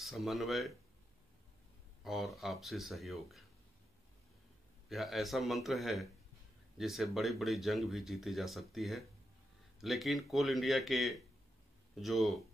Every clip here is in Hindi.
समन्वय और आपसी सहयोग। यह ऐसा मंत्र है जिसे बड़ी बड़ी जंग भी जीती जा सकती है। लेकिन कोल इंडिया के जो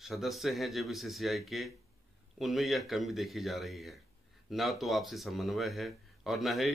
सदस्य हैं जेबीसीसीआई के, उनमें यह कमी देखी जा रही है। ना तो आपसी समन्वय है और न ही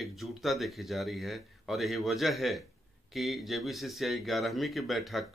एकजुटता देखी जा रही है। और यही वजह है कि जे बी सी सी आई ग्यारहवीं की बैठक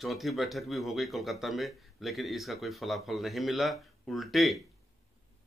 चौथी बैठक भी हो गई कोलकाता में, लेकिन इसका कोई फलाफल नहीं मिला। उल्टे,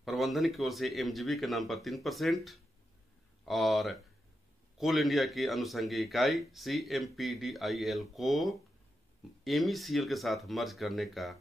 प्रबंधन की ओर से एमजीबी के नाम पर तीन परसेंट और कोल इंडिया की अनुसंगी इकाई C M P D I L को एमईसीएल के साथ मर्ज करने का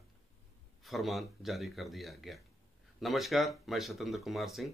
फरमान जारी कर दिया गया। नमस्कार, मैं सत्येंद्र कुमार सिंह।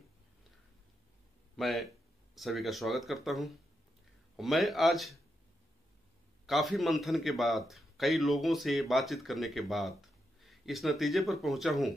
मैं सभी का स्वागत करता हूँ। मैं आज काफ़ी मंथन के बाद कई लोगों से बातचीत करने के बाद इस नतीजे पर पहुँचा हूँ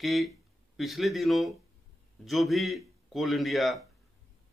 कि पिछले दिनों जो भी कोल इंडिया,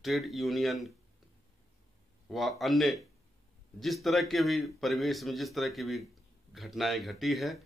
ट्रेड यूनियन व अन्य जिस तरह के भी परिवेश में, जिस तरह की भी घटनाएँ घटी है,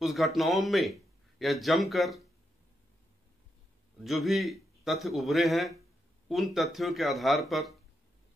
उस घटनाओं में यह जमकर जो भी तथ्य उभरे हैं, उन तथ्यों के आधार पर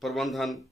प्रबंधन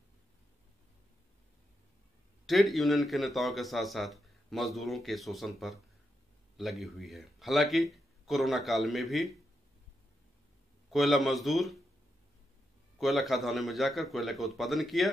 ट्रेड यूनियन के नेताओं के साथ साथ मजदूरों के शोषण पर लगी हुई है। हालाँकि कोरोना काल में भी कोयला मजदूर, कोयला खदानों में जाकर कोयला का उत्पादन किया,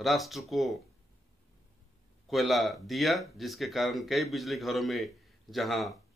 राष्ट्र को कोयला दिया, जिसके कारण कई बिजली घरों में जहाँ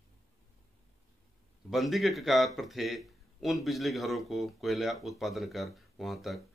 बंदी के कगार पर थे, उन बिजली घरों को कोयला उत्पादन कर वहाँ तक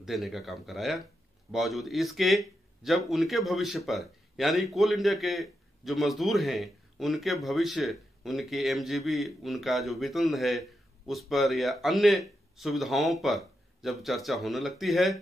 देने का काम कराया। बावजूद इसके, जब उनके भविष्य पर, यानी कोल इंडिया के जो मजदूर हैं, उनके भविष्य, उनके एमजीबी उनका जो वेतन है, उस पर या अन्य सुविधाओं पर जब चर्चा होने लगती है,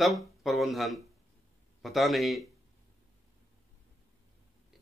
तब प्रबंधन पता नहीं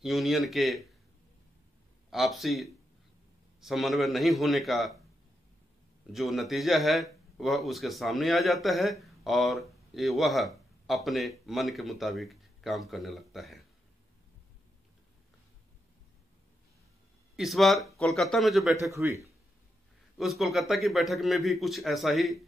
यूनियन के आपसी समन्वय नहीं होने का जो नतीजा है, वह उसके सामने आ जाता है और वह अपने मन के मुताबिक काम करने लगता है। इस बार कोलकाता में जो बैठक हुई, उस कोलकाता की बैठक में भी कुछ ऐसा ही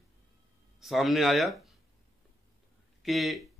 सामने आया कि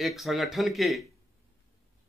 एक संगठन के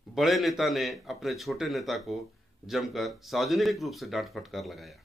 बड़े नेता ने अपने छोटे नेता को जमकर सार्वजनिक रूप से डांट फटकार लगाया।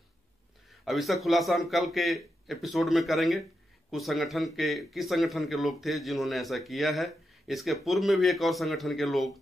अब इसका खुलासा हम कल के एपिसोड में करेंगे। कुछ संगठन के किस संगठन के लोग थे जिन्होंने ऐसा किया है? इसके पूर्व में भी एक और संगठन के लोग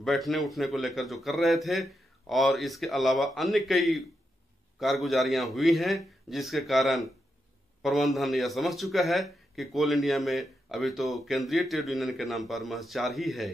बैठने उठने को लेकर जो कर रहे थे और इसके अलावा अन्य कई कारगुजारियाँ हुई हैं जिसके कारण प्रबंधन यह समझ चुका है कि कोल इंडिया में अभी तो केंद्रीय ट्रेड यूनियन के नाम पर महज चार ही है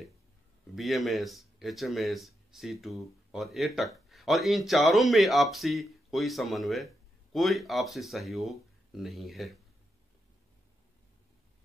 बीएमएस, एचएमएस, सी टू और एटक और इन चारों में आपसी कोई समन्वय कोई आपसी सहयोग नहीं है।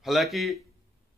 हालाँकि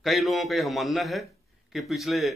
कई लोगों का यह मानना है कि पिछले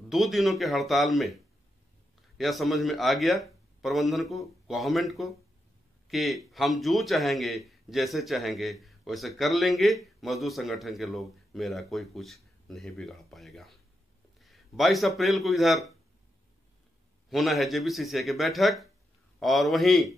दो दिनों के हड़ताल में यह समझ में आ गया प्रबंधन को, गवर्नमेंट को, कि हम जो चाहेंगे, जैसे चाहेंगे, वैसे कर लेंगे। मजदूर संगठन के लोग मेरा कोई कुछ नहीं बिगाड़ पाएगा। 22 अप्रैल को इधर होना है जेबीसीसीआई की बैठक और वहीं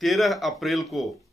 13 अप्रैल को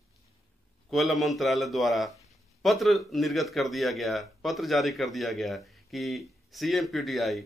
कोयला मंत्रालय द्वारा पत्र निर्गत कर दिया गया, पत्र जारी कर दिया गया कि सीएमपीडीआई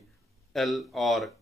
एल और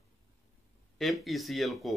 एमईसीएल को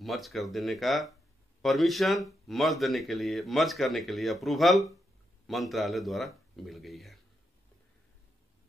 मर्ज कर देने का परमिशन मर्ज देने के लिए मर्ज करने के लिए अप्रूवल मंत्रालय द्वारा मिल गई है।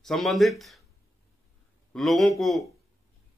संबंधित लोगों को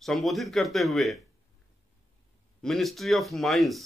संबोधित करते हुए मिनिस्ट्री ऑफ़ माइंस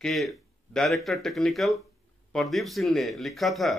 के डायरेक्टर टेक्निकल प्रदीप सिंह ने लिखा था,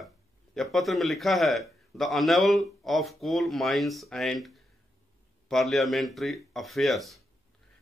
या पत्र में लिखा है, the annual of coal mines and parliamentary affairs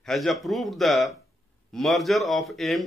has approved the merger of M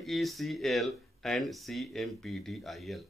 P D I L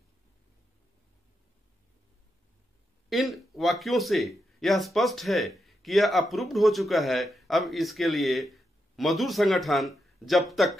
इन वाक्यों से यह स्पष्ट है कि यह अप्रूव्ड हो चुका है। अब इसके लिए मजदूर संगठन जब तक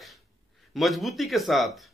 मजबूती के साथ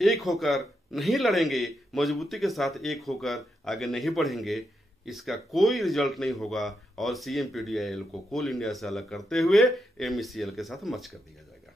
एक होकर नहीं लड़ेंगे, मजबूती के साथ एक होकर आगे नहीं बढ़ेंगे। इसका कोई रिज़ल्ट नहीं होगा और सीएमपीडीआईएल को कोल इंडिया से अलग करते हुए एमईसीएल के साथ मर्ज कर दिया जाएगा।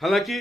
हालाँकि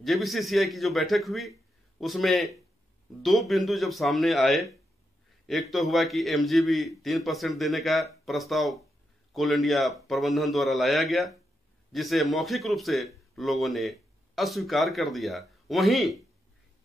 जेबीसीसीआई की जो बैठक हुई, उसमें दो बिंदु जब सामने आए, एक तो हुआ कि एमजीबी तीन परसेंट देने का प्रस्ताव कोल इंडिया प्रबंधन द्वारा लाया गया, जिसे मौखिक रूप से लोगों ने अस्वीकार कर दिया वहीं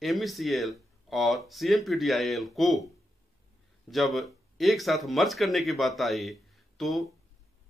एमईसीएल और सीएमपीडीआईएल को जब एक साथ मर्ज करने की बात आई तो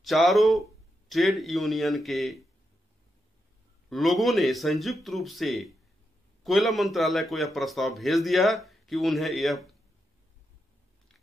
चारों ट्रेड यूनियन के लोगों ने संयुक्त रूप से कोयला मंत्रालय को यह प्रस्ताव भेज दिया कि उन्हें यह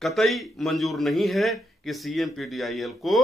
कतई मंजूर नहीं है कि सीएमपीडीआईएल को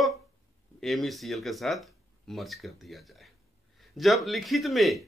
एमईसीएल के साथ मर्ज कर दिया जाए। जब लिखित में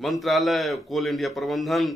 मंत्रालय कोल इंडिया प्रबंधन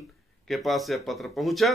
के पास यह पत्र पहुँचा।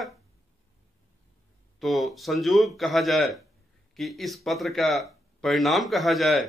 तो संजोग कहा जाए कि इस पत्र का परिणाम कहा जाए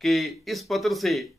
कि इस पत्र से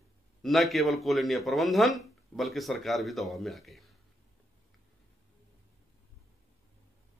न केवल कोल इंडिया प्रबंधन, बल्कि सरकार भी दबाव में आ गई।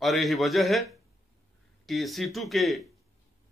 और यही वजह है कि सीटू के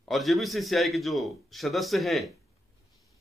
और जेबीसीसीआई के जो सदस्य हैं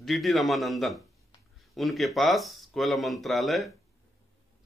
डीडी रामानंदन उनके पास कोयला मंत्रालय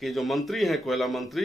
के जो मंत्री हैं, कोयला मंत्री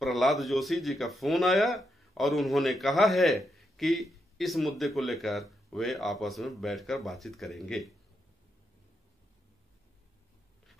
प्रहलाद जोशी जी का फ़ोन आया और उन्होंने कहा है कि इस मुद्दे को लेकर वे आपस में बैठकर बातचीत करेंगे।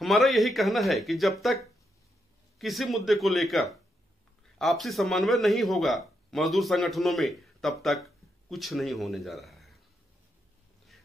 हमारा यही कहना है कि जब तक किसी मुद्दे को लेकर आपसी समन्वय नहीं होगा मजदूर संगठनों में, तब तक कुछ नहीं होने जा रहा है।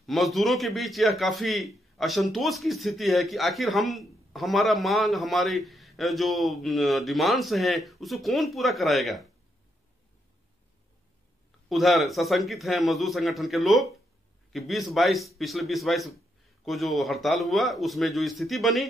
मजदूरों के बीच यह काफ़ी असंतोष की स्थिति है कि आखिर हम, हमारा मांग, हमारे जो डिमांड्स हैं, उसे कौन पूरा कराएगा? उधर सशंकित हैं मजदूर संगठन के लोग कि 20-22 पिछले 20-22 को जो हड़ताल हुआ, उसमें जो स्थिति बनी,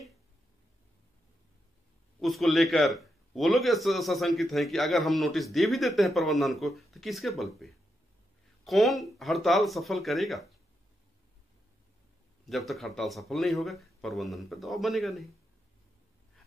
उसको लेकर वो लोग सशंकित हैं कि अगर हम नोटिस दे भी देते हैं प्रबंधन को तो किसके बल पे? कौन हड़ताल सफल करेगा? जब तक हड़ताल सफल नहीं होगा, प्रबंधन पर दबाव बनेगा नहीं।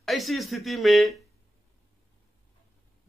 ऐसी स्थिति में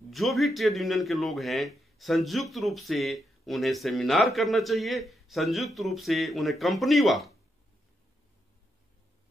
जो भी ट्रेड यूनियन के लोग हैं, संयुक्त रूप से उन्हें सेमिनार करना चाहिए, संयुक्त रूप से उन्हें कंपनी वार।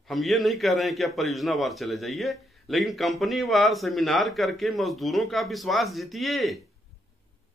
हम ये नहीं कह रहे हैं कि आप परियोजना वार चले जाइए, लेकिन कंपनी वार सेमिनार करके मजदूरों का विश्वास जीतिए।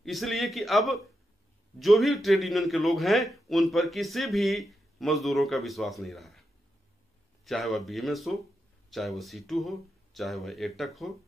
इसलिए कि अब जो भी ट्रेड यूनियन के लोग हैं, उन पर किसी भी मजदूरों का विश्वास नहीं रहा है। चाहे वह बीएमएस हो, चाहे वह सीटू हो, चाहे वह एटक हो,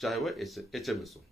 चाहे वह एच एम एस हो।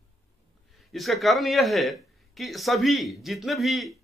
इसका कारण यह है कि सभी जितने भी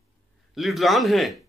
लीडरान हैं,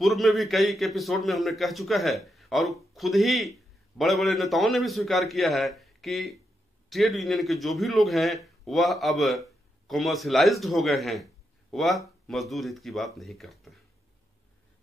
पूर्व में भी कई एपिसोड में हमने कह चुका है, और खुद ही बड़े बड़े नेताओं ने भी स्वीकार किया है कि ट्रेड यूनियन के जो भी लोग हैं, वह अब कॉमर्शलाइज्ड हो गए हैं, वह मजदूर हित की बात नहीं करते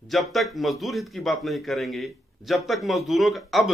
जब तक मजदूर हित की बात नहीं करेंगे, जब तक मजदूरों का अब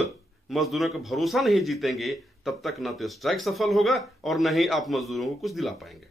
मजदूरों का भरोसा नहीं जीतेंगे, तब तक ना तो स्ट्राइक सफल होगा और न ही आप मजदूरों को कुछ दिला पाएँगे।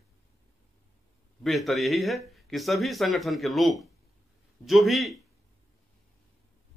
बेहतर यही है कि सभी संगठन के लोग, जो भी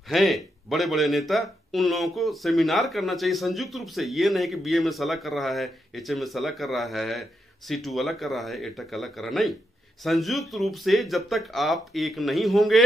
हैं बड़े बड़े नेता, उन लोगों को सेमिनार करना चाहिए। संयुक्त रूप से ये नहीं कि बीएमएस अलग कर रहा है एचएमएस अलग कर रहा है सी टू अलग कर रहा है एटक अलग कर रहा है, नहीं। संयुक्त रूप से जब तक आप एक नहीं होंगे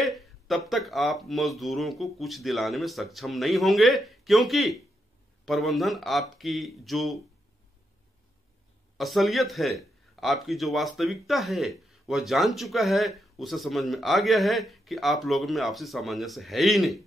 तब तक आप मजदूरों को कुछ दिलाने में सक्षम नहीं होंगे, क्योंकि प्रबंधन आपकी जो असलियत है, आपकी जो वास्तविकता है, वह जान चुका है, उसे समझ में आ गया है कि आप लोगों में आपसी सामंजस्य है ही नहीं।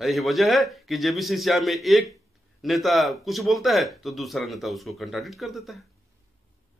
यही वजह है कि जेबीसीसीआई में एक नेता कुछ बोलता है तो दूसरा नेता उसको कंट्राडिक्ट कर देता है,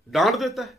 डांट देता है।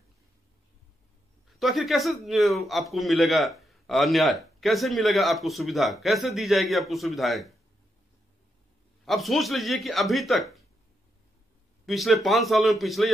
तो आखिर कैसे आपको मिलेगा न्याय कैसे मिलेगा आपको सुविधा? कैसे दी जाएगी आपको सुविधाएँ? अब सोच लीजिए कि अभी तक पिछले पाँच सालों में पिछले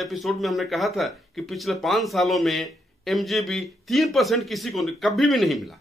एपिसोड में हमने कहा था कि पिछले पाँच सालों में एमजेबी तीन परसेंट किसी को कभी भी नहीं मिला।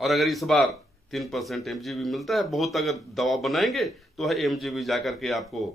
और अगर इस बार तीन परसेंट एमजीबी मिलता है, बहुत अगर दवा बनाएँगे तो है एमजीबी जाकर के आपको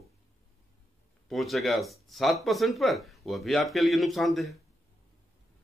पहुंचेगा सात परसेंट पर वह भी आपके लिए नुकसानदेह है।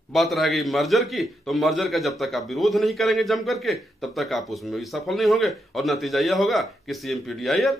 बात रह गई मर्जर की तो मर्जर का जब तक आप विरोध नहीं करेंगे जम करके, तब तक आप उसमें भी सफल नहीं होंगे। और नतीजा यह होगा कि सीएमपीडीआईएल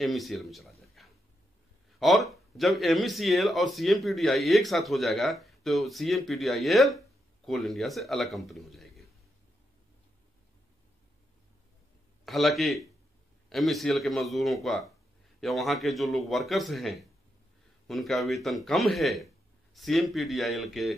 एमईसीएल में चला जाएगा। और जब एमईसीएल और सीएमपीडीआई एक साथ हो जाएगा तो सीएमपीडीआईएल कोल इंडिया से अलग कंपनी हो जाएगी। हालाँकि एमईसीएल के मजदूरों का या वहाँ के जो लोग वर्कर्स हैं, उनका वेतन कम है। सीएमपीडीआईएल के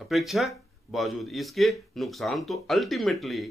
अपेक्षा बावजूद इसके नुकसान तो अल्टीमेटली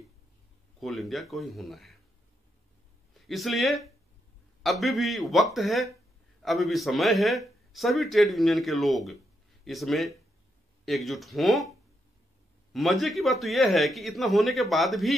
कोल इंडिया को ही होना है। इसलिए अभी भी वक्त है, अभी भी समय है, सभी ट्रेड यूनियन के लोग इसमें एकजुट हों। मज़े की बात तो यह है कि इतना होने के बाद भी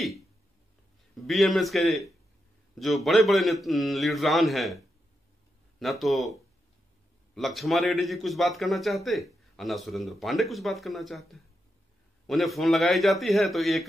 बीएमएस के जो बड़े बड़े लीडरान हैं, न तो लक्ष्मण रेड्डी जी कुछ बात करना चाहते और न सुरेंद्र पांडे कुछ बात करना चाहते हैं। उन्हें फ़ोन लगाई जाती है तो एक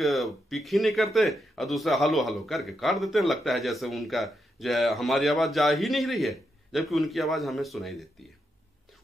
पिक ही नहीं करते और दूसरा हलो हलो करके काट देते हैं। लगता है जैसे उनका जो है, हमारी आवाज़ जा ही नहीं रही है, जबकि उनकी आवाज़ हमें सुनाई देती है।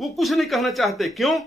वो कुछ नहीं कहना चाहते। क्यों?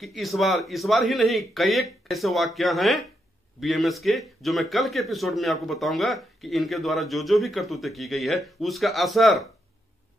कि इस बार इस बार ही नहीं, कई ऐसे वाक्य हैं बीएमएस के, जो मैं कल के एपिसोड में आपको बताऊँगा कि इनके द्वारा जो जो भी करतूतें की गई है, उसका असर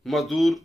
मजदूर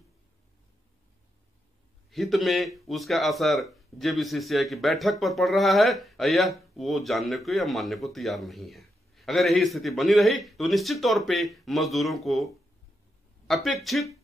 हित में उसका असर जेबीसीसीआई की बैठक पर पड़ रहा है। यह वो जानने को या मानने को तैयार नहीं है। अगर यही स्थिति बनी रही तो निश्चित तौर पे मजदूरों को अपेक्षित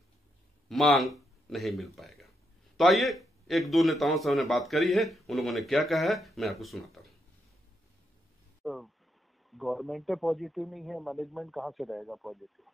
मांग नहीं मिल पाएगा। तो आइए एक दो नेताओं से हमने बात करी है। उन लोगों ने क्या कहा है मैं आपको सुनाता हूँ। गवर्नमेंट तो पॉजिटिव नहीं है मैनेजमेंट कहाँ से रहेगा पॉजिटिव?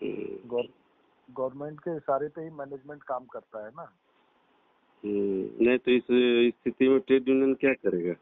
गवर्नमेंट के इशारे पे ही मैनेजमेंट काम करता है ना? हम्म, नहीं तो इस स्थिति में ट्रेड यूनियन क्या करेगा?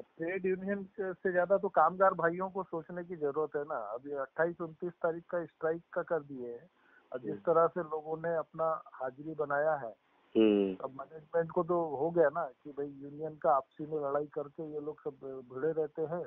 ट्रेड यूनियन से ज़्यादा तो कामगार भाइयों को सोचने की ज़रूरत है ना। अभी अट्ठाईस उनतीस तारीख का स्ट्राइक का कर दिए है। और जिस हम्म। तरह से लोगों ने अपना हाजिरी बनाया है हम्म। अब मैनेजमेंट को तो हो गया ना कि भाई यूनियन का आपसी में लड़ाई करके ये लोग सब भिड़े रहते हैं।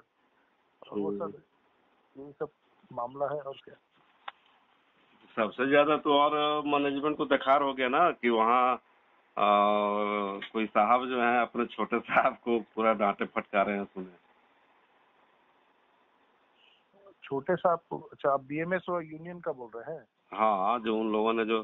और वो सब यही सब मामला है और क्या। सबसे ज़्यादा तो और मैनेजमेंट को दखार हो गया ना कि वहाँ कोई साहब जो है अपने छोटे साहब को पूरा डांटे फटका रहे हैं सुने। छोटे साहब को अच्छा आप बीएमएस और यूनियन का बोल रहे हैं? हाँ जो उन लोगों ने जो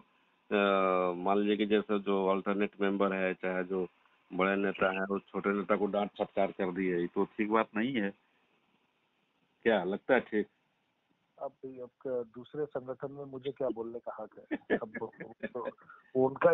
मान लीजिए कि जैसे जो अल्टरनेट मेंबर है चाहे जो बड़े नेता है उस छोटे नेता को डांट फटकार कर दी है तो ठीक बात नहीं है। क्या लगता है ठीक? अब अब दूसरे संगठन में मुझे क्या बोलने का हक है? अब तो उनका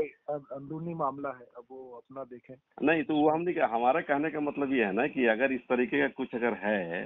अंदरूनी मामला है अब वो अपना देखें। नहीं तो वो हम नहीं हमारा कहने का मतलब ये है ना कि अगर इस तरीके का कुछ अगर है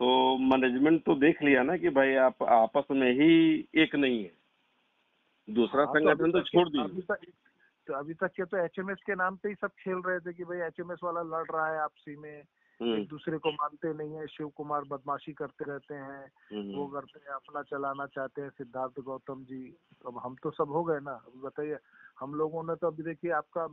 तो मैनेजमेंट तो देख लिया ना कि भाई आप आपस में ही एक नहीं है। दूसरा हाँ, तो संगठन तो, तो छोड़ दिया अभी तक तो अभी तक के तो एचएमएस के नाम पे ही सब खेल रहे थे कि भाई एचएमएस वाला लड़ रहा है आपसी में। एक दूसरे को मानते नहीं है शिव कुमार बदमाशी करते रहते हैं हम्म। वो करते हैं अपना चलाना चाहते हैं सिद्धार्थ गौतम जी। अब हम तो सब हो गए ना अभी बताइए हम लोगों ने तो अभी देखिए आपका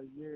ये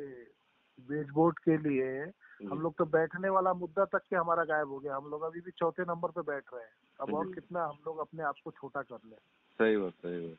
वेज बोर्ड के लिए हम हम्म। लोग तो बैठने वाला मुद्दा तक के हमारा गायब हो गया। हम लोग अभी भी चौथे नंबर पे बैठ रहे हैं। अब और कितना हम लोग अपने आप को छोटा कर ले। सही बात सही बात।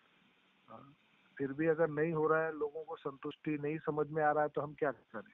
हाँ, फिर भी अगर नहीं हो रहा है लोगों को संतुष्टि नहीं समझ में आ रहा है तो हम क्या करें?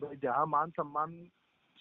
भाई जहाँ मान सम्मान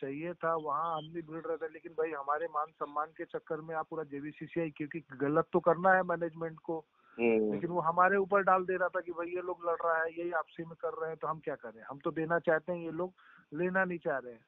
चाहिए था वहाँ हम भी भिड़ रहे थे लेकिन भाई हमारे मान सम्मान के चक्कर में आप पूरा जेबीसीसीआई क्योंकि गलत तो करना है मैनेजमेंट को हम्म। लेकिन वो हमारे ऊपर डाल दे रहा था कि भाई ये लोग लड़ रहा है यही आपसी में कर रहे हैं तो हम क्या करें हम तो देना चाहते हैं ये लोग लेना नहीं चाह रहे हैं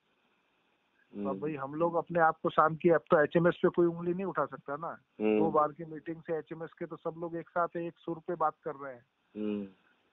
तो भाई हम लोग अपने आप को शांत किए अब तो एचएमएस पे कोई उंगली नहीं उठा सकता ना हम्म। दो बार की मीटिंग से एचएमएस के तो सब लोग एक साथ एक सुर पे बात कर रहे हैं।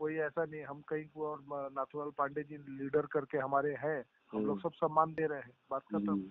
कोई ऐसा नहीं हम कहीं को और नाथुलाल पांडे जी लीडर करके हमारे हैं हम लोग सब सम्मान दे रहे हैं बात खत्म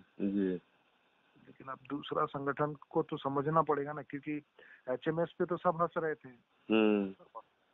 लेकिन अब दूसरा संगठन को तो समझना पड़ेगा ना क्योंकि एचएमएस पे तो सब हंस रहे थे हम्म।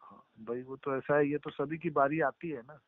हाँ भाई वो तो ऐसा है ये तो सभी की बारी आती है ना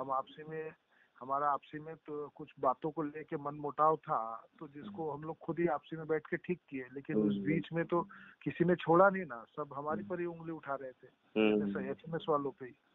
हम आपसी में हमारा आपसी में तो कुछ बातों को लेके मन मोटाव था तो जिसको हम लोग खुद ही आपसी में बैठ के ठीक किए लेकिन उस हम्म। बीच में तो किसी ने छोड़ा नहीं ना सब हमारी हम्म। पर ही उंगली उठा रहे थे एच एम एस वालों पे ही हम्म।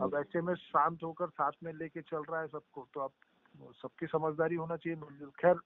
अब ऐसे में शांत होकर साथ में लेके चल रहा है सबको तो अब सबकी समझदारी होना चाहिए खैर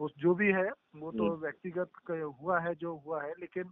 उस जो भी है वो तो व्यक्तिगत हुआ है जो हुआ है लेकिन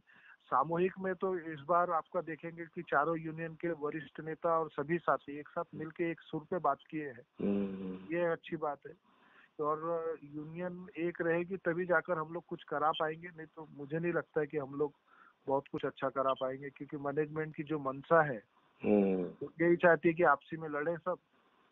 सामूहिक में तो इस बार आपका देखेंगे कि चारों यूनियन के वरिष्ठ नेता और सभी साथी एक साथ मिलके एक सुर पे बात किए हैं। हम्म। ये अच्छी बात है। और यूनियन एक रहेगी तभी जाकर हम लोग कुछ करा पाएँगे नहीं तो मुझे नहीं लगता है कि हम लोग बहुत कुछ अच्छा करा पाएँगे क्योंकि मैनेजमेंट की जो मंशा है हम्म, यही चाहती है कि आपसी में लड़े सब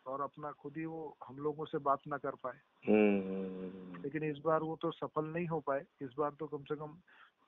और अपना खुद ही वो हम लोगों से बात ना कर पाए। हम्म, लेकिन इस बार वो तो सफल नहीं हो पाए। इस बार तो कम से कम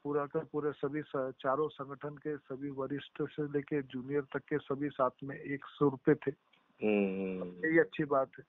पूरा का पूरे सभी चारों संगठन के सभी वरिष्ठ से लेके जूनियर तक के सभी साथ में एक सुर पे थे। हम्म, यही अच्छी बात है।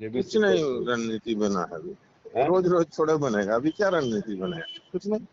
ये भी कुछ नहीं रणनीति बना है अभी। हाँ? रोज रोज थोड़ा बनेगा। अभी क्या रणनीति बनेगा? कुछ नहीं।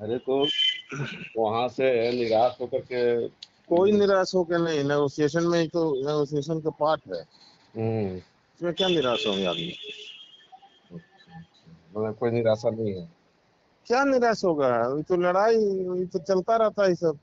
अरे तो वहाँ से निराश होकर के कोई निराश होकर नहीं नेगोशिएशन में तो नेगोशिएशन का पार्ट है। हम्म, इसमें क्या निराश होंगे आदमी? मतलब कोई निराशा नहीं है। क्या निराश होगा? ये तो लड़ाई ये तो चलता रहता है सब।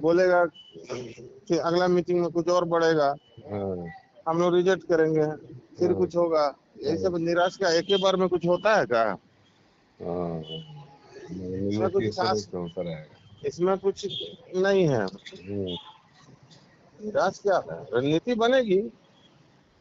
बोलेगा फिर अगला मीटिंग में कुछ और बढ़ेगा। हाँ, हम लोग रिजेक्ट करेंगे। फिर हाँ। कुछ होगा। यही सब निराश का एक ही बार में कुछ होता है क्या? हाँ, इसमें कुछ खास- तो इसमें कुछ नहीं है। हम्म, निराश क्या है? रणनीति बनेगी।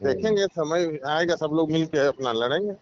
देखेंगे समय आएगा सब लोग मिलके अपना लड़ेंगे।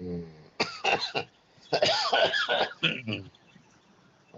हम्म।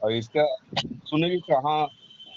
और इसका सुने कि कहाँ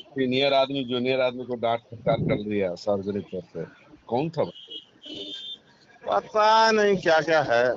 सीनियर आदमी जूनियर आदमी को डांट फटकार कर दिया सार्वजनिक तौर पे? कौन था? पता नहीं क्या क्या है।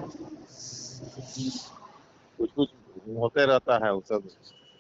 कुछ कुछ होते रहता है सब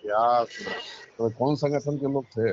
क्या तो कौन संगठन के लोग थे?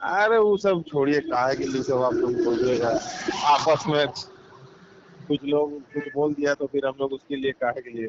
अरे वो सब छोड़िए काहे के लिए सब आप लोग बोलिएगा आपस में कुछ लोग कुछ बोल दिया तो फिर हम लोग उसके लिए काहे के लिए?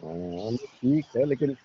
हाँ, ठीक है लेकिन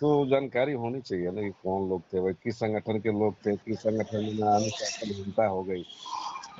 तो जानकारी होनी चाहिए ना कि कौन लोग थे भाई किस संगठन के लोग थे किस संगठन में अनुशासनहीनता हो गई।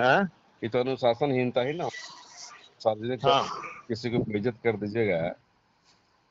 हैं? ये तो अनुशासनहीनता ही ना सार्वजनिक हाँ। किसी को बेइज्जत कर दीजिएगा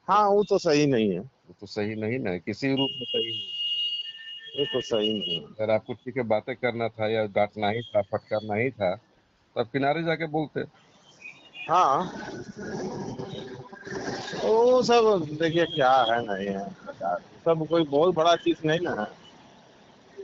हाँ वो तो सही नहीं है। वो तो सही नहीं ना किसी रूप में सही नहीं। वो तो सही नहीं अगर आपको ठीक है बातें करना था या डांटना ही था फटकारना ही था तो आप किनारे जाके बोलते। हाँ। वो सब देखिए क्या है नहीं है सब कोई बहुत बड़ा चीज़ नहीं ना।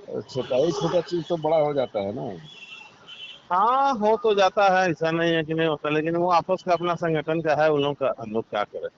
है छोटा ही छोटा चीज़ तो बड़ा हो जाता है ना। हाँ हो तो जाता है, ऐसा नहीं है कि नहीं होता, लेकिन वो आपस का अपना संगठन का है, उन लोग का, हम लोग क्या करें?